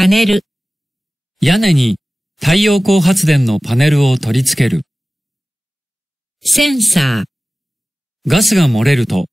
パネル、屋根に太陽光発電のパネルを取り付ける。センサー、ガスが漏れると、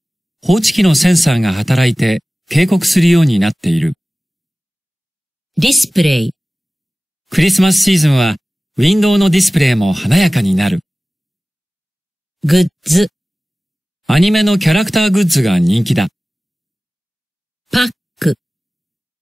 放置機のセンサーが働いて警告するようになっている。ディスプレイ、クリスマスシーズンは、ウィンドウのディスプレイも華やかになる。グッズ、アニメのキャラクターグッズが人気だ。パック、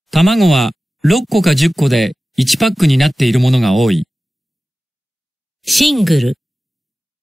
卵は6個か10個で1パックになっているものが多い。シングル、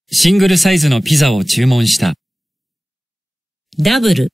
シングルサイズのピザを注文した。ダブル、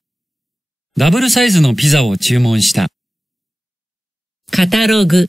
ダブルサイズのピザを注文した。カタログ、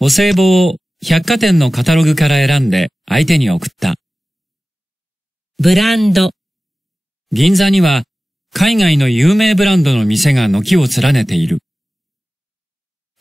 お歳暮を百貨店のカタログから選んで相手に送った。ブランド、銀座には海外の有名ブランドの店が軒を連ねている。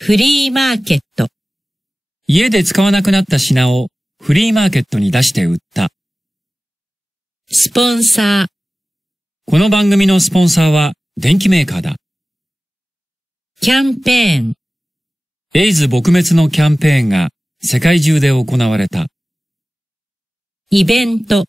フリーマーケット、家で使わなくなった品をフリーマーケットに出して売った。スポンサー、この番組のスポンサーは電機メーカーだ。キャンペーン、エイズ撲滅のキャンペーンが世界中で行われた。イベント、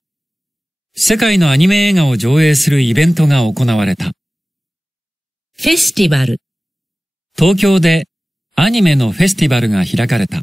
世界のアニメ映画を上映するイベントが行われた。フェスティバル、東京でアニメのフェスティバルが開かれた。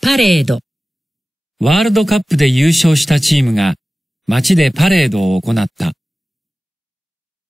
パレード、ワールドカップで優勝したチームが街でパレードを行った。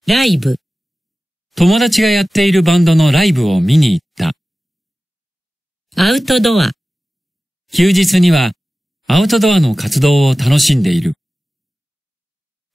ライブ、友達がやっているバンドのライブを見に行った。アウトドア、休日にはアウトドアの活動を楽しんでいる。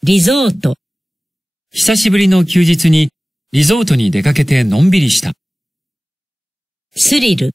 リゾート、久しぶりの休日にリゾートに出かけてのんびりした。スリル、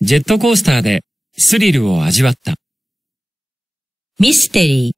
ジェットコースターでスリルを味わった。ミステリー、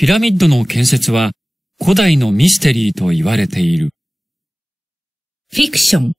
ピラミッドの建設は古代のミステリーと言われている。フィクション、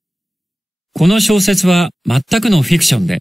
この小説は全くのフィクションで、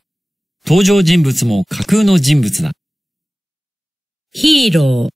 登場人物も架空の人物だ。ヒーロー、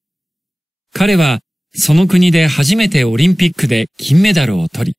彼はその国で初めてオリンピックで金メダルを取り、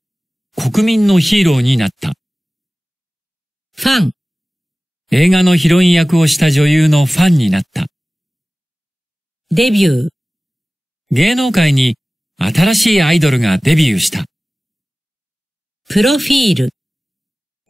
国民のヒーローになった。ファン、映画のヒロイン役をした女優のファンになった。デビュー、芸能界に新しいアイドルがデビューした。プロフィール、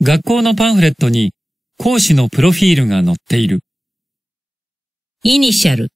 学校のパンフレットに講師のプロフィールが載っている。イニシャル、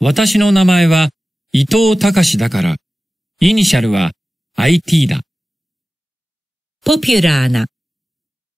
私の名前は伊藤隆だから、イニシャルは IT だ。ポピュラーな、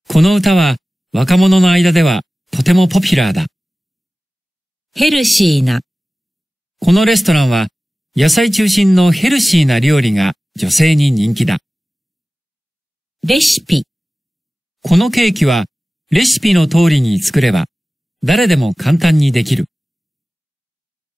この歌は若者の間ではとてもポピュラーだ。ヘルシーな、このレストランは野菜中心のヘルシーな料理が女性に人気だ。レシピ、このケーキはレシピの通りに作れば誰でも簡単にできる。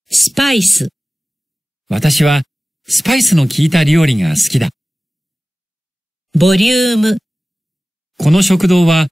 スパイス、私はスパイスの効いた料理が好きだ。ボリューム、この食堂は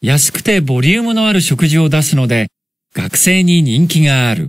安くてボリュームのある食事を出すので学生に人気がある。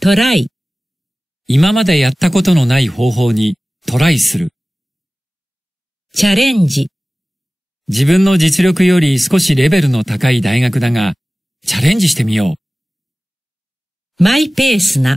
トライ、今までやったことのない方法にトライする。チャレンジ、自分の実力より少しレベルの高い大学だが、チャレンジしてみよう。マイペースな、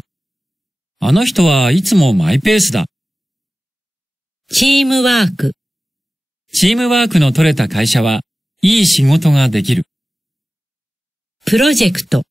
あの人はいつもマイペースだ。チームワーク、チームワークの取れた会社はいい仕事ができる。プロジェクト、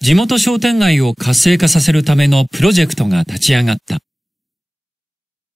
地元商店街を活性化させるためのプロジェクトが立ち上がった。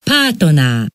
パートナー、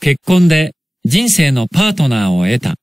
結婚で人生のパートナーを得た。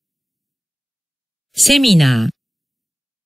セミナー、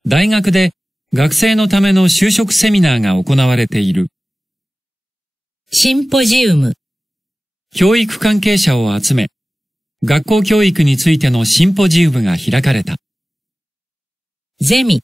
大学で学生のための就職セミナーが行われている。シンポジウム、教育関係者を集め、学校教育についてのシンポジウムが開かれた。ゼミ、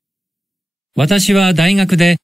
私は大学で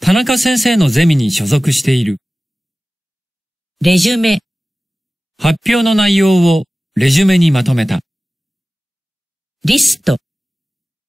田中先生のゼミに所属している。レジュメ、発表の内容をレジュメにまとめた。リスト、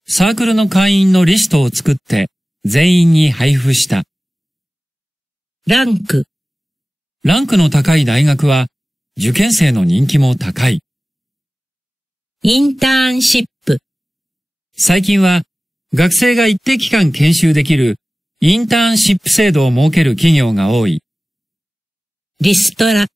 サークルの会員のリストを作って全員に配布した。ランク、ランクの高い大学は受験生の人気も高い。インターンシップ、最近は学生が一定期間研修できるインターンシップ制度を設ける企業が多い。リストラ、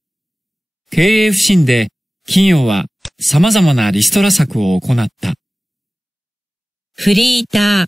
経営不振で企業は様々なリストラ策を行った。フリーター、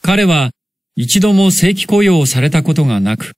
彼は一度も正規雇用されたことがなく、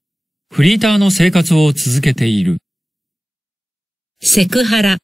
フリーターの生活を続けている。セクハラ、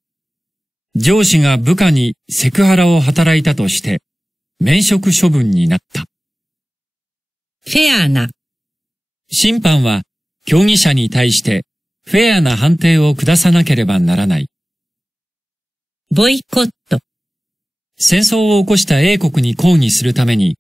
上司が部下にセクハラを働いたとして、免職処分になった。フェアな、審判は競技者に対してフェアな判定を下さなければならない。ボイコット、戦争を起こした英国に抗議するために、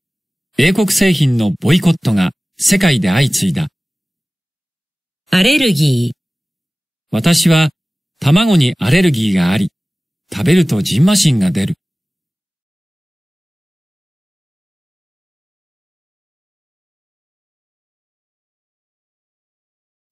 英国製品のボイコットが世界で相次いだ。アレルギー、私は卵にアレルギーがあり、食べるとジンマシンが出る。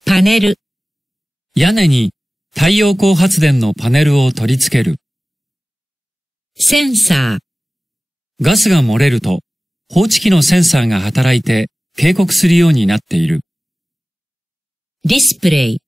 パネル、屋根に太陽光発電のパネルを取り付ける。センサー、ガスが漏れると、放置機のセンサーが働いて警告するようになっている。ディスプレイ、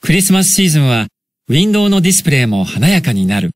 クリスマスシーズンは、ウィンドウのディスプレイも華やかになる。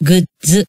グッズ、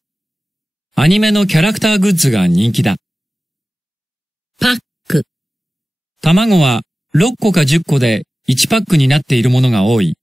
アニメのキャラクターグッズが人気だ。パック、卵は6個か10個で1パックになっているものが多い。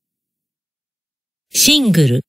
シングル、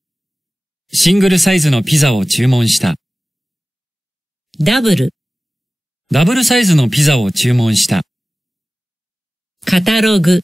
シングルサイズのピザを注文した。ダブル、ダブルサイズのピザを注文した。カタログ、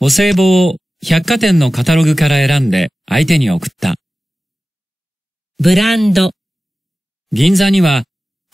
お歳暮を百貨店のカタログから選んで相手に送った。ブランド、銀座には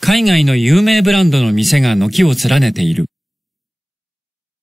海外の有名ブランドの店が軒を連ねている。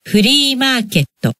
フリーマーケット、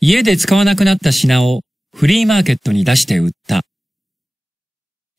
家で使わなくなった品をフリーマーケットに出して売った。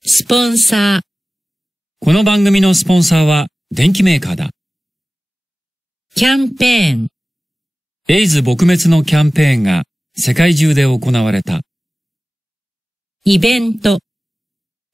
スポンサー、この番組のスポンサーは電機メーカーだ。キャンペーン、エイズ撲滅のキャンペーンが世界中で行われた。イベント、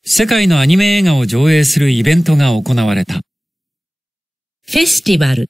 世界のアニメ映画を上映するイベントが行われた。フェスティバル、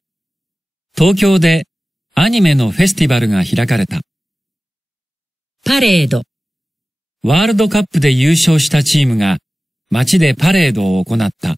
東京でアニメのフェスティバルが開かれた。パレード、ワールドカップで優勝したチームが街でパレードを行った。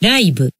ライブ、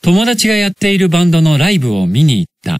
友達がやっているバンドのライブを見に行った。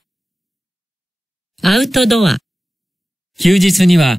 アウトドア、休日には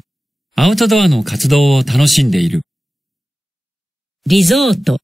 アウトドアの活動を楽しんでいる。リゾート、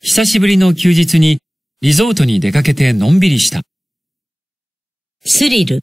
久しぶりの休日にリゾートに出かけてのんびりした。スリル、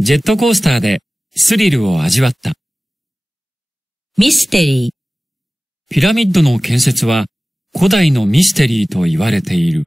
ジェットコースターでスリルを味わった。ミステリー、ピラミッドの建設は古代のミステリーと言われている。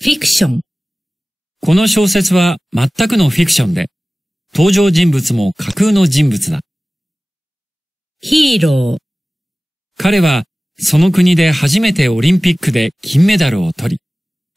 フィクション、この小説は全くのフィクションで、登場人物も架空の人物だ。ヒーロー、彼はその国で初めてオリンピックで金メダルを取り、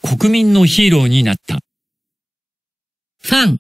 国民のヒーローになった。ファン、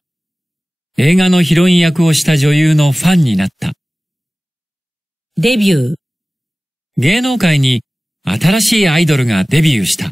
映画のヒロイン役をした女優のファンになった。デビュー、芸能界に新しいアイドルがデビューした。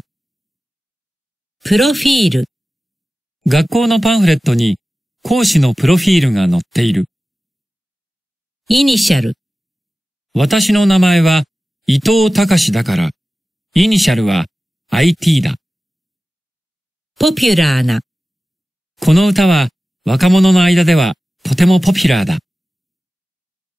プロフィール、学校のパンフレットに講師のプロフィールが載っている。イニシャル、私の名前は伊藤隆だから、イニシャルは IT だ。ポピュラーな、この歌は若者の間ではとてもポピュラーだ。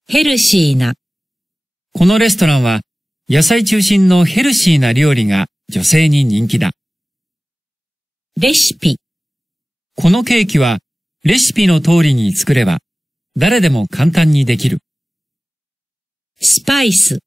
ヘルシーな、このレストランは野菜中心のヘルシーな料理が女性に人気だ。レシピ、このケーキはレシピの通りに作れば誰でも簡単にできる。スパイス、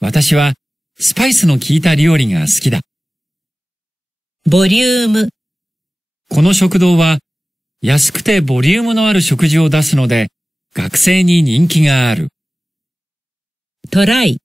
私はスパイスの効いた料理が好きだ。ボリューム、この食堂は安くてボリュームのある食事を出すので学生に人気がある。トライ、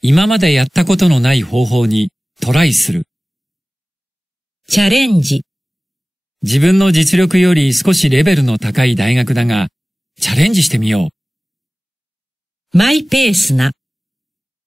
今までやったことのない方法にトライする。チャレンジ、自分の実力より少しレベルの高い大学だが、チャレンジしてみよう。マイペースな、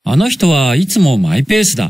あの人はいつもマイペースだ。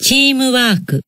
チームワーク、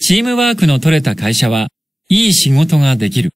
チームワークの取れた会社はいい仕事ができる。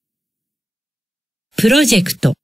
プロジェクト、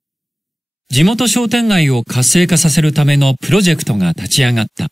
地元商店街を活性化させるためのプロジェクトが立ち上がった。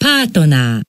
パートナー、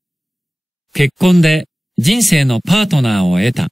結婚で人生のパートナーを得た。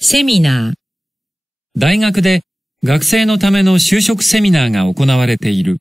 セミナー、大学で学生のための就職セミナーが行われている。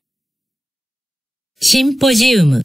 シンポジウム、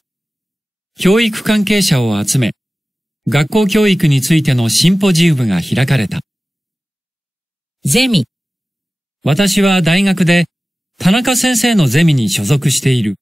教育関係者を集め、学校教育についてのシンポジウムが開かれた。ゼミ、私は大学で田中先生のゼミに所属している。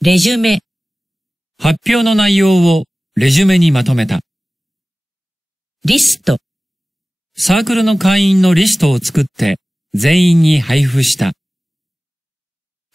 レジュメ、発表の内容をレジュメにまとめた。リスト、サークルの会員のリストを作って全員に配布した。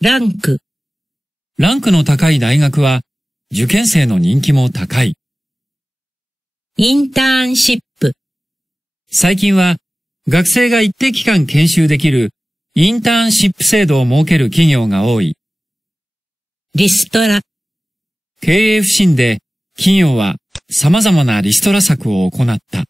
ランク、ランクの高い大学は受験生の人気も高い。インターンシップ、最近は学生が一定期間研修できるインターンシップ制度を設ける企業が多い。リストラ、経営不振で企業は様々なリストラ策を行った。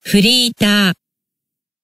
フリーター、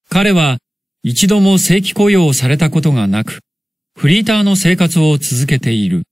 彼は一度も正規雇用されたことがなく、フリーターの生活を続けている。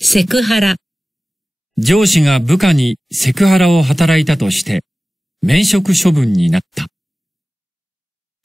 セクハラ、上司が部下にセクハラを働いたとして、免職処分になった。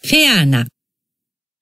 フェアな、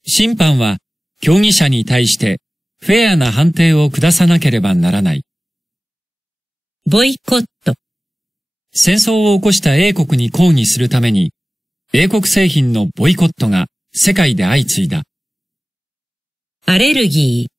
審判は競技者に対してフェアな判定を下さなければならない。ボイコット、戦争を起こした英国に抗議するために、英国製品のボイコットが世界で相次いだ。アレルギー、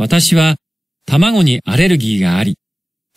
私は卵にアレルギーがあり、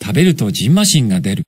食べるとジンマシンが出る。